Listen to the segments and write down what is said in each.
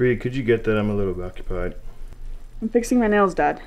Bree, could you get that? I'm a little occupied. I'm fixing my nails, Dad.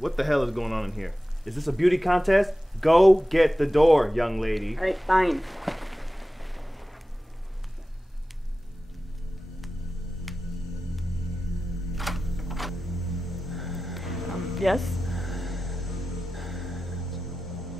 What the hell is going on in here? Is this a beauty contest? Go get the door, young lady. Alright, fine. Um, yes?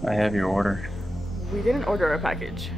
I have your order. We didn't order a package.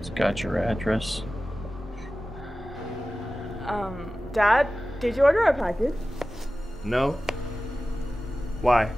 It's got your address. Um, Dad, did you order a package? No? Why?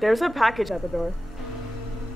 There's a package at the door.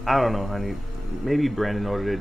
I don't know, honey. Maybe Brandon ordered it.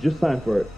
Just sign for it.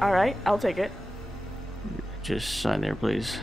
Alright, I'll take it. Just sign there, please.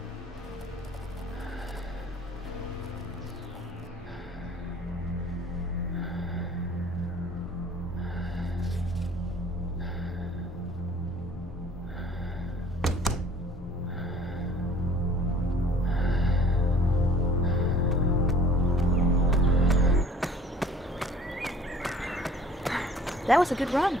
That was a good run.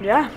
Yeah.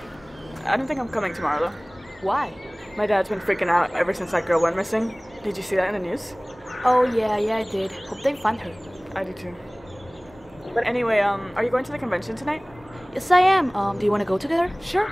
I don't think I'm coming tomorrow, though. Why? My dad's been freaking out ever since that girl went missing. Did you see that in the news? Oh yeah, yeah I did. Hope they find her. I do too. But anyway, um, are you going to the convention tonight? Yes I am. Um, do you want to go together? Sure.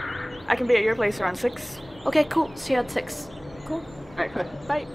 I can be at your place around 6. Okay, cool. See you at six. Cool. Alright, good. Bye.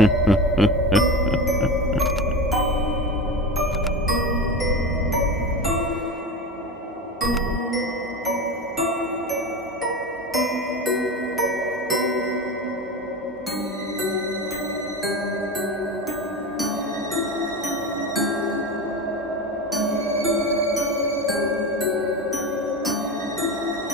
Ha ha ha ha.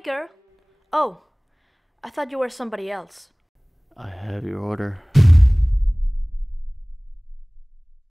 Hey girl. Oh, I thought you were somebody else. I have your order.